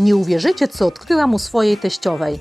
Nie uwierzycie, co odkryłam u swojej teściowej.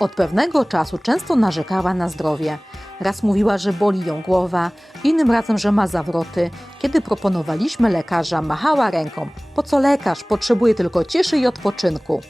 Od pewnego czasu często narzekała na zdrowie. Raz mówiła, że boli ją głowa, innym razem, że ma zawroty. Kiedy proponowaliśmy lekarza, machała ręką. Po co lekarz? Potrzebuje tylko ciszy i odpoczynku.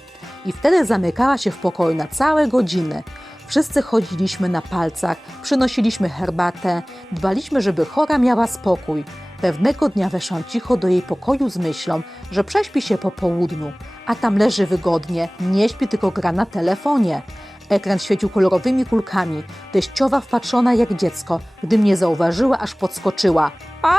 I wtedy zamykała się w pokoju na całe godziny. Wszyscy chodziliśmy na palcach, przynosiliśmy herbatę, dbaliśmy, żeby chora miała spokój. Pewnego dnia weszłam cicho do jej pokoju z myślą, że prześpi się po południu, a tam leży wygodnie, nie śpi, tylko gra na telefonie. Ekran świecił kolorowymi kulkami. Teściowa wpatrzona jak dziecko. Gdy mnie zauważyła, aż podskoczyła. A!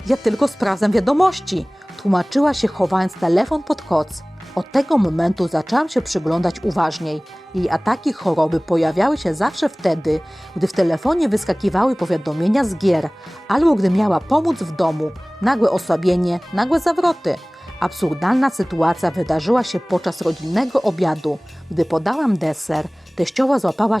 Ja tylko sprawdzam wiadomości. Tłumaczyła się, chowając telefon pod koc. Od tego momentu zaczęłam się przyglądać uważniej. Jej ataki choroby pojawiały się zawsze wtedy, gdy w telefonie wyskakiwały powiadomienia z gier, albo gdy miała pomóc w domu. Nagłe osłabienie, nagłe zawroty. Absurdalna sytuacja wydarzyła się podczas rodzinnego obiadu. Gdy podałam deser, teściowa złapała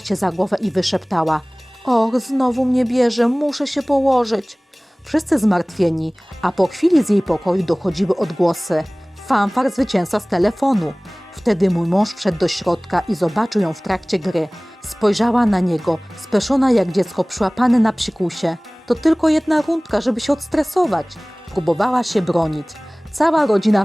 się za głowę i wyszeptała: Och, znowu mnie bierze, muszę się położyć. Wszyscy zmartwieni, a po chwili z jej pokoju dochodziły odgłosy. Fanfar zwycięzca z telefonu. Wtedy mój mąż wszedł do środka i zobaczył ją w trakcie gry. Spojrzała na niego, speszona jak dziecko przyłapane na psikusie. To tylko jedna rundka, żeby się odstresować. Próbowała się bronić. Cała rodzina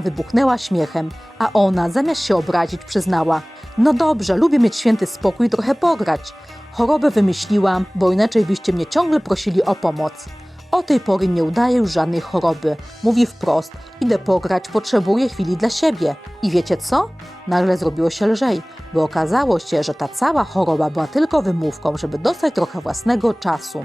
wybuchnęła śmiechem, a ona, zamiast się obrazić, przyznała: No dobrze, lubię mieć święty spokój i trochę pograć. Chorobę wymyśliłam, bo inaczej byście mnie ciągle prosili o pomoc. O tej pory nie udaje już żadnej choroby. Mówi wprost: Idę pograć, potrzebuję chwili dla siebie. I wiecie co? Nagle zrobiło się lżej, bo okazało się, że ta cała choroba była tylko wymówką, żeby dostać trochę własnego czasu.